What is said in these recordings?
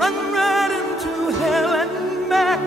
run right into hell and back.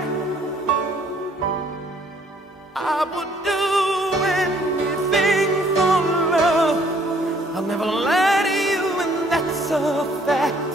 I would do anything for love. I'll never lie to you, and that's a fact.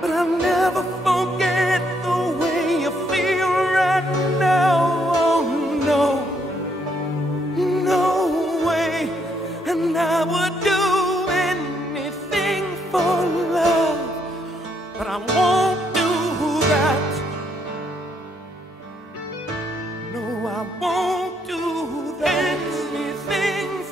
But I'll never forget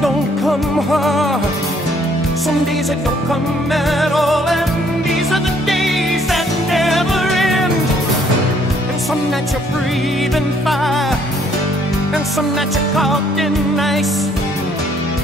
don't come hard. Some days it don't come at all, and these are the days that never end. And some nights you're breathing fire, and some nights you're caught in ice.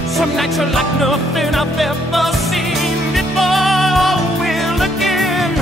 Some nights you're like nothing I've ever seen before. Will again.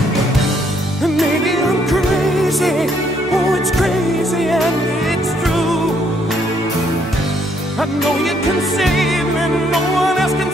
And maybe I'm crazy. I know you can save me. No one else can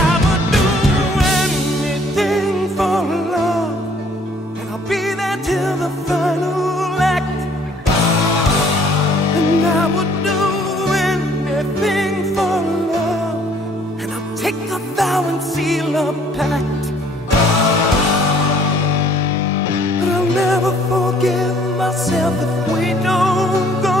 never forgive myself if we don't go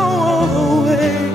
away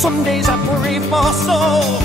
some days I pray for soul.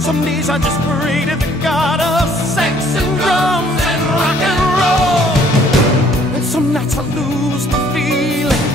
Some days I just pray to the God of sex and drums and rock and roll. And some nights I lose the feeling,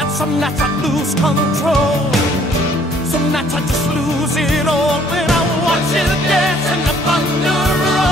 and some nights I lose control. Some nights I just lose it all when I watch you dance and the thunder rolls.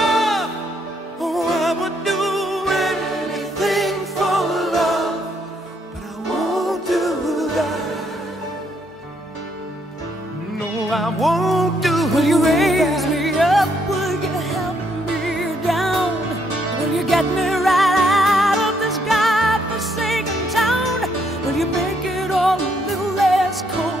a little less cold.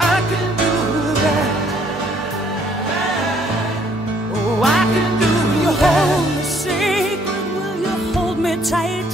I can do that. Oh, I can do will you hold me sacred? Will you hold me tight?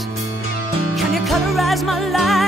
Can you colorize my life?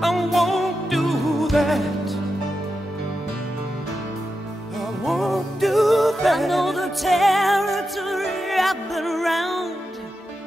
I won't do that. I won't do that. I know the territory I've been around.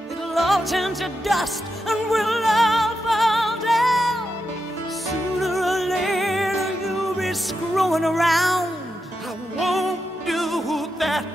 It'll all turn to dust and we'll all fall down. Sooner or later you'll be screwing around. I won't do that.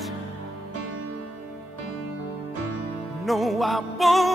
No, I won't.